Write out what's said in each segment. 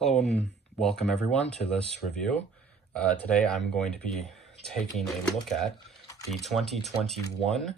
Hello and welcome everyone to this review. Uh, today I'm going to be taking a look at the 2021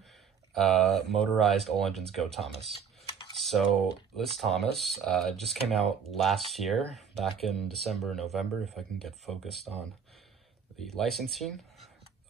uh, motorized All Engines Go Thomas. So this Thomas uh, just came out last year, back in December, November, if I can get focused on the licensing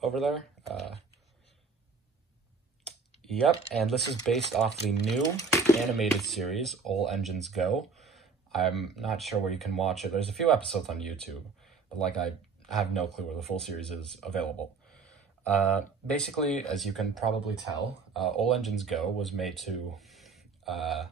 over there. Uh, yep, and this is based off the new animated series, All Engines Go. I'm not sure where you can watch it. There's a few episodes on YouTube, but like I have no clue where the full series is available. Uh, basically, as you can probably tell, uh, All Engines Go was made to, uh,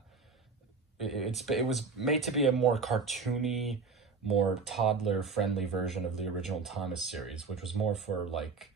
it, it's it was made to be a more cartoony, more toddler friendly version of the original Thomas series, which was more for like,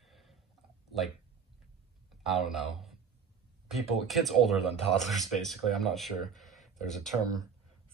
like, I don't know, people, kids older than toddlers. Basically, I'm not sure. There's a term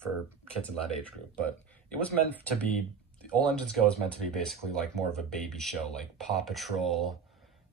for kids in that age group, but it was meant to be, All Engines Go is meant to be basically like more of a baby show, like Paw Patrol,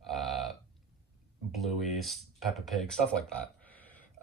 uh, Bluey, Peppa Pig, stuff like that.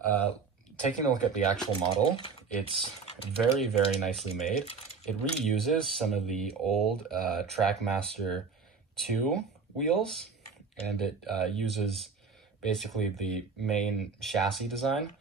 Uh, taking a look at the actual model, it's very, very nicely made. It reuses some of the old uh, Trackmaster 2 wheels, and it uh, uses basically the main chassis design.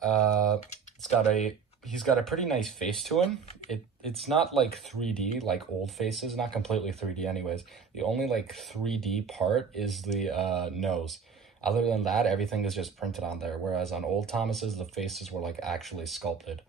Uh, it's got a he's got a pretty nice face to him. It it's not like 3D like old faces, not completely 3D anyways. The only like 3D part is the uh, nose. Other than that, everything is just printed on there. Whereas on old Thomas's, the faces were like actually sculpted.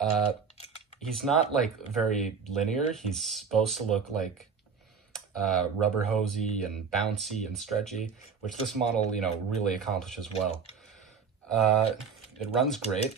Uh, he's not like very linear. He's supposed to look like uh, rubber hosey and bouncy and stretchy, which this model, you know, really accomplishes well. Uh, it runs great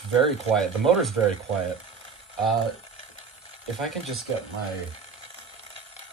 very quiet. The motor's very quiet. Uh, if I can just get my,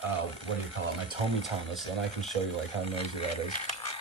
uh, what do you call it, my Tomy Thomas, then I can show you like how noisy that is.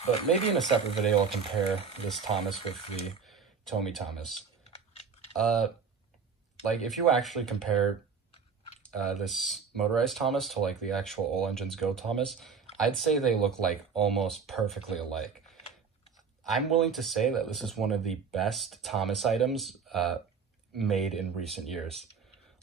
But maybe in a separate video I'll compare this Thomas with the Tomy Thomas. Uh, like if you actually compare uh, this motorized Thomas to like the actual All Engines Go Thomas, I'd say they look like almost perfectly alike. I'm willing to say that this is one of the best Thomas items uh, made in recent years.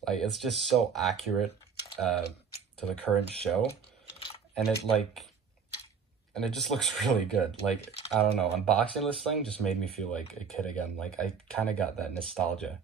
Like, it's just so accurate uh, to the current show. And it, like, and it just looks really good. Like, I don't know, unboxing this thing just made me feel like a kid again. Like, I kind of got that nostalgia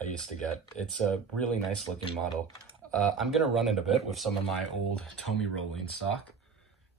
I used to get. It's a really nice looking model. Uh, I'm going to run it a bit with some of my old Tomy rolling stock.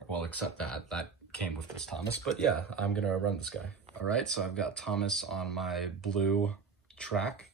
Well, except that, that came with this Thomas, but yeah, I'm gonna run this guy. All right, so I've got Thomas on my blue track,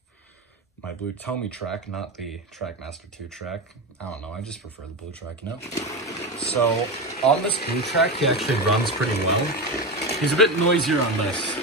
my blue Tomy track, not the Trackmaster 2 track. I don't know, I just prefer the blue track, you know? So on this blue track, he actually runs pretty well. He's a bit noisier on this.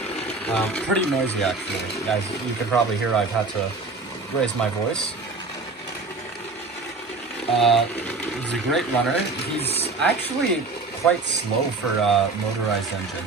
Um, pretty noisy, actually. As you can probably hear, I've had to raise my voice. Uh, he's a great runner. He's actually quite slow for a motorized engine.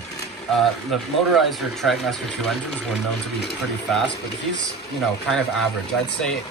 Uh, the motorized or Trackmaster 2 engines were known to be pretty fast, but he's, you know, kind of average. I'd say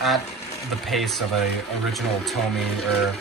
at the pace of a original Tomy or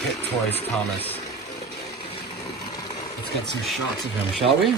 Hit Toys Thomas. Let's get some shots of him, shall we?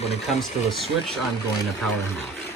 When it comes to the switch, I'm going to power him off.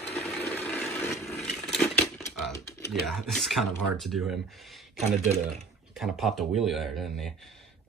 Uh, yeah, it's kind of hard to do him. Kind of did a, kind of popped a wheelie there, didn't he?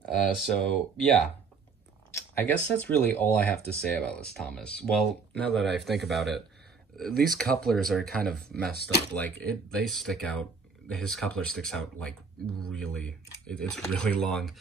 Uh, so, yeah. I guess that's really all I have to say about this Thomas. Well, now that I think about it, these couplers are kind of messed up. Like, it, they stick out, his coupler sticks out, like, really, it, it's really long.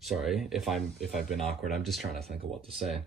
Sorry if I'm, if I've been awkward. I'm just trying to think of what to say.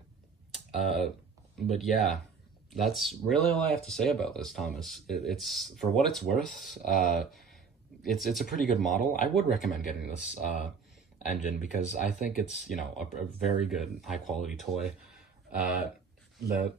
Uh, but yeah, that's really all I have to say about this, Thomas. It, it's for what it's worth. Uh, it's it's a pretty good model. I would recommend getting this uh, engine because I think it's you know a, a very good high quality toy. Uh, the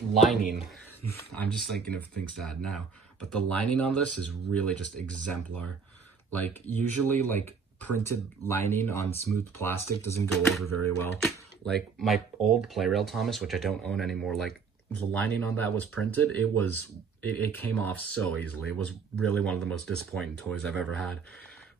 lining, I'm just thinking of things to add now, but the lining on this is really just exemplar. Like usually like printed lining on smooth plastic doesn't go over very well. Like my old Plarail Thomas, which I don't own anymore, like the lining on that was printed. It was it, it came off so easily. It was really one of the most disappointing toys I've ever had,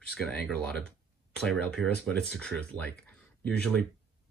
which is gonna anger a lot of Plarail purists, but it's the truth. Like usually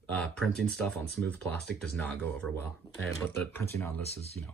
uh, printing stuff on smooth plastic does not go over well, uh, but the printing on this is, you know,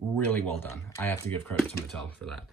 really well done. I have to give credit to Mattel for that.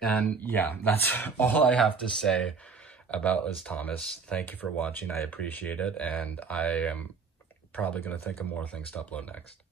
And yeah, that's all I have to say about Liz Thomas. Thank you for watching. I appreciate it. And I am probably going to think of more things to upload next.